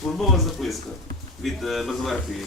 Службова записка від е, Безверхії.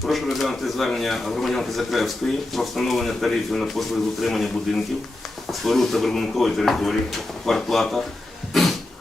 Прошу розглянути звернення громадянки Закревської про встановлення тарифів на послуги з утримання будинків, споруд та прибудинкової території, квартплата.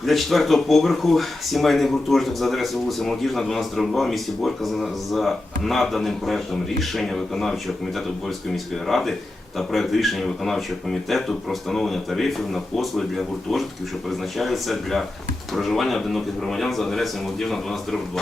Для четвертого поверху сімейний гуртожиток за адресою вулиця Молодіжна, 12 в місті Борка за, наданим проектом рішення виконавчого комітету Борської міської ради та проект рішення виконавчого комітету про встановлення тарифів на послуги для гуртожитків, що призначаються для проживання одиноких громадян за адресою Молодіжна, 12 2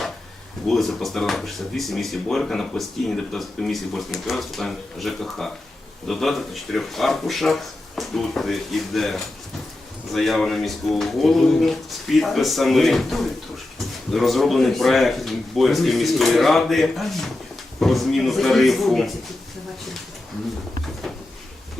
вулиця Пастернака, 68, місті Борка на постійній депутатській комісії Борської міської з питань ЖКХ. Додаток на чотирьох аркушах. Тут е, іде заява на міського голову з підписами. Розроблений проект Боярської міської ради про зміну тарифу.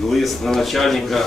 Лист на начальника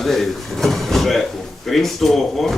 ЖЕКу. Крім того,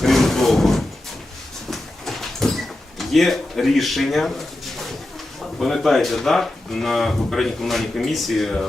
крім того, є рішення. Пам'ятаєте, да? на попередній комунальній комісії е,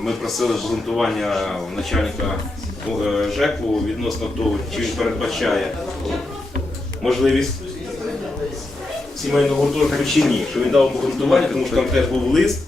ми просили обґрунтування начальника е, ЖЕКу відносно того, чи він передбачає можливість сімейного гуртожитку чи ні. Що він дав обґрунтування, тому що там теж був лист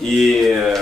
і е,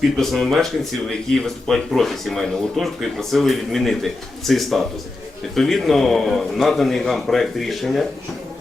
підписами мешканців, які виступають проти сімейного гуртожитку і просили відмінити цей статус. Відповідно, наданий нам проект рішення,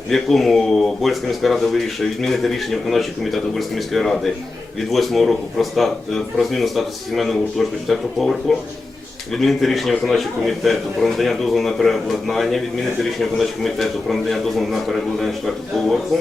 в якому Борська міська рада вирішує відмінити рішення виконавчого комітету Борської міської ради від 8 року про, стат, е, про зміну статусу сімейного гуртожитку 4 поверху. Відмінити рішення виконавчого комітету про надання дозволу на переобладнання, відмінити рішення виконавчого комітету про надання дозволу на переобладнання 4 поверху.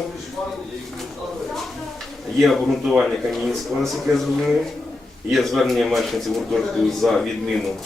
Є обґрунтування Кам'янського, наскільки я зрозумів. Є звернення мешканців гуртожитку за відміну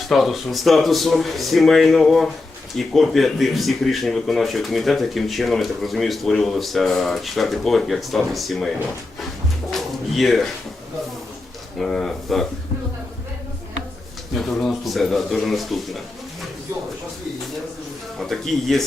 статусу. статусу сімейного і копія тих всіх рішень виконавчого комітету, яким чином, я так розумію, створювався четвертий поверх як статус сімейного. Є е, так, це да, дуже наступне. А такі є,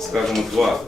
скажімо, два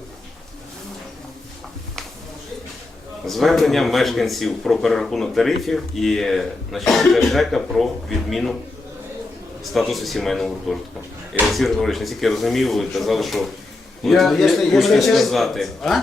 звернення мешканців про перерахунок тарифів і начальника ЖЕКа про відміну статусу сімейного гуртожитку. І Олексій Григорович, наскільки я розумів, ви казали, що ви Я- Если, хочете если, сказати. а?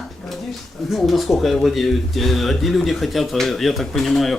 Ну, насколько я владею, э, одни люди хотят, э, я так понимаю,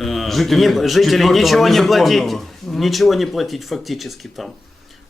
э, Жители не- жители четвертого ничего не платить, незаконного. ничего не платить фактически там.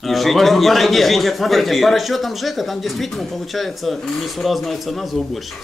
И А, жить- по- и по- жить- нет, жить в смотрите, квартире. по расчетам ЖЭКа там действительно получается несуразная цена за уборщицу.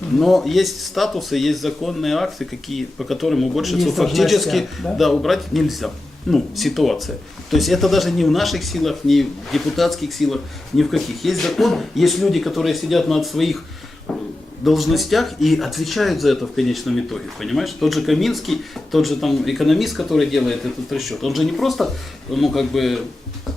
Но есть статусы, есть законные акты, какие, по которым уборщицу Есть фактически да? да, убрать нельзя. Ну, ситуация. То есть это даже не в наших силах, не в депутатских силах, ни в каких. Есть закон, есть люди, которые сидят на своих э, должностях и отвечают за это в конечном итоге, понимаешь? Тот же Каминский, тот же там экономист, который делает этот расчет, он же не просто, ну как бы,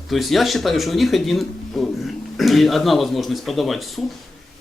то есть я считаю, что у них один, э, и одна возможность подавать в суд,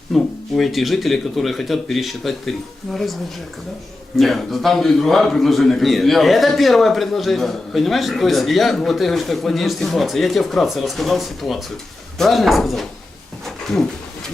ну, у этих жителей, которые хотят пересчитать тариф. На разве Джека, да? Ні, то там є друге предложення. Ні. Я- Это первое предложение, понимаешь? То есть я, вот ты говоришь, как владеешь ситуацией, я тебе вкратце рассказал ситуацию. Правильно я сказал?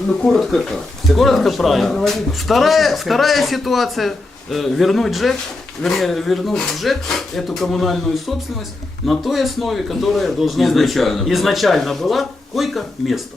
Ну, коротко так. Коротко правильно. Вторая, вторая ситуация, э, вернуть ЖЭК, вернее, вернуть в ЖЭК эту коммунальную собственность на той основе, которая должна Изначально быть, была. изначально была койка-место.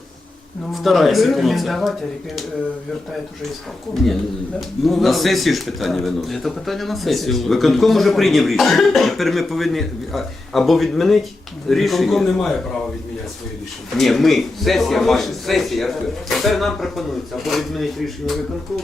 Но мы Вторая могли ситуация. рекомендовать, а репе- э, вертает уже исполком. Ні, Да? Ну, на да, сесії ж питання виносить. Это питание на сессию. Виконком вже прийняв рішення. Тепер ми повинні а- або відмінити Виконком рішення. не має права відміняти свої рішення. Ні, ми, сесія має, сесія. я скажу. Тепер нам пропонується або відмінити рішення виконкому,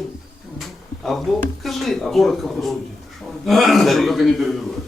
або Скажи, або- Коротко по суті. Щоб тільки не перебивати.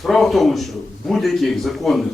Справа в тому, що будь-яких законних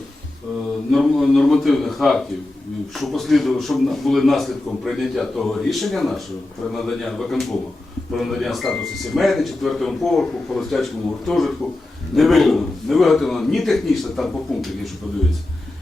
е, норм- нормативних актів, е, що послідували, щоб були наслідком прийняття того рішення нашого про надання виконкому, про надання статусу сімейного, четвертому поверху, холостячому гуртожитку, не виконано. Не виготовлено ні технічно, там по пунктах, якщо подивитися,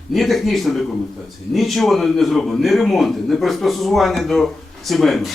ні технічна документація, нічого не, не зроблено, ні ремонти, ні пристосування до сімейного.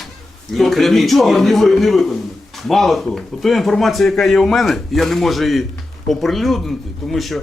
Тобто нічого не, не ви- не виконано. Мало того, ту інформацію, яка є у мене, я не можу її оприлюднити, тому що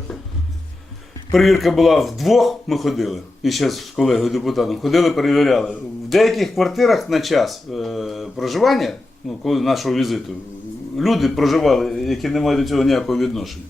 перевірка була вдвох, ми ходили, і ще з колегою депутатом ходили, перевіряли. В деяких квартирах на час е, проживання, ну, коли нашого візиту, люди проживали, які не мають до цього ніякого відношення.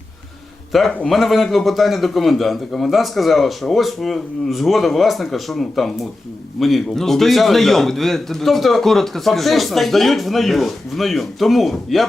Так, у мене виникло питання до коменданта. Комендант сказала, що ось е, згода власника, що ну там от, мені Ну, здають пообіцяли, знайомі, да. ви Тобто, коротко скажу. здають в найом. В найом. Тому я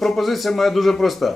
пропозиція моя дуже проста.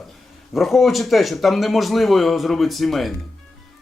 Враховуючи те, що там неможливо його зробити сімейним.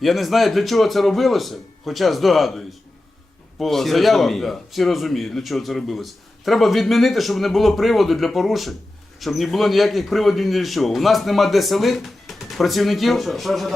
Я не знаю, для чого це робилося, хоча здогадуюсь. По Всі заявам, розуміють. да, всі розуміють, для чого це робилося. Треба відмінити, щоб не було приводу для порушень, щоб не було ніяких приводів ні для чого. У нас нема де селити працівників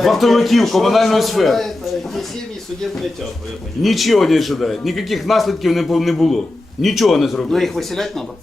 вартовиків комунальної сфери. Те семьи судебные тяжбы, я понимаю. Нічого не ожидає, ніяких наслідків не, бу- не було. Нічого не Но зробили. их выселять надо.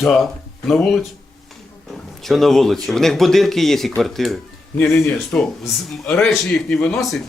Да, на вулицю. Що на вулиці? В них будинки є і квартири. Ні, ні, ні, стоп. З- речі їхні виносять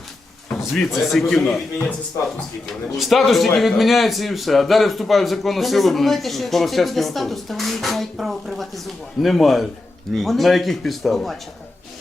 звідси з цих кімнат. відміняється статус тільки. Вони будуть Статус тільки відміняється і все. А далі вступають в законну Ви не силу. забувайте, що якщо це буде статус, то вони їх мають право приватизувати. Не мають. Ні. Вони На яких підставах? побачите.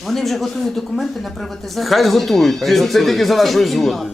Вони вже готують документи на приватизацію. Хай готують. Це, це тільки за нашою згодою.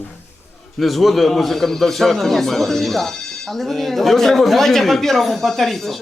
Не згодою, або законодавча акт Ні, не згодою так. Але вони Його Давайте, треба давайте відмінити. по первому по тарифу.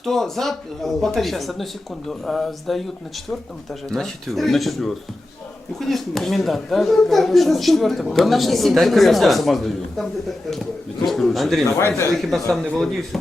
Кто за, э, по тарифу? Сейчас, одну секунду. А сдают на четвертом этаже, да? На четверту. На четверту. Ну, конечно. Комендант, да? Говорил, что на четвертом. Та Там не де сім Дай буде крив, знати. сама здаю. Андрій, Давайте. ти хіба сам не володівся?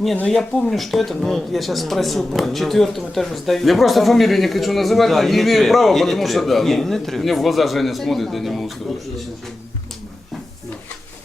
Не, ну я помню, что это, но я сейчас спросил по четвертому этажу сдают. Я просто Там- фамилию не хочу называть, Да, не, и не имею треба, права, и не потому что треба. да. Не, ну, не треба. Мне в глаза Женя смотрит, я не могу сказать.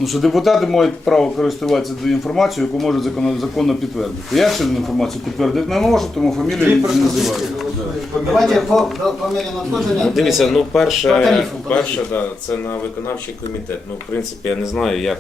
Ну що депутати мають право користуватися до інформацією, яку можуть законно, законно підтвердити. Я ще інформацію підтвердити не можу, тому фамілію не називаю. Да. Давайте по, по мере надходження. Дивіться, ну перше, тарифу, перше да, це на виконавчий комітет. Ну, в принципі, я не знаю, як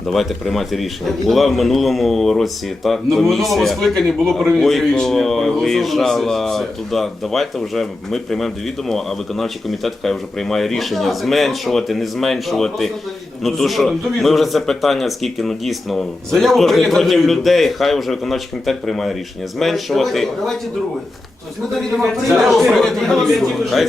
давайте приймати рішення. Була в минулому році так, Ну, в минулому комісія. скликанні було прийнято рішення. Бойко проголосовано виїжджала все. туди. Давайте вже ми приймемо до відомо, а виконавчий комітет хай вже приймає рішення зменшувати, не зменшувати. Ну то що ми вже це питання, скільки ну дійсно Заяву проти людей, хай вже виконавчий комітет приймає рішення зменшувати. Давайте, давайте другой. То есть мы Заяву. Хай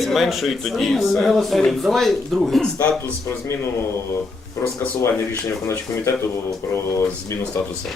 зменшують тоді і все. голосуємо. Давай другий. Статус про зміну про скасування рішення виконавчого комітету про зміну статусу.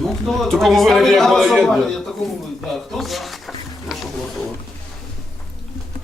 Ну, хто, такому вигляді, як на було, є, голосування. да. В такому вигляді, да. Хто за? Прошу голосувати.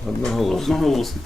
Одноголосно. Одноголосно.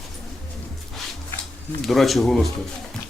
До речі, голос теж.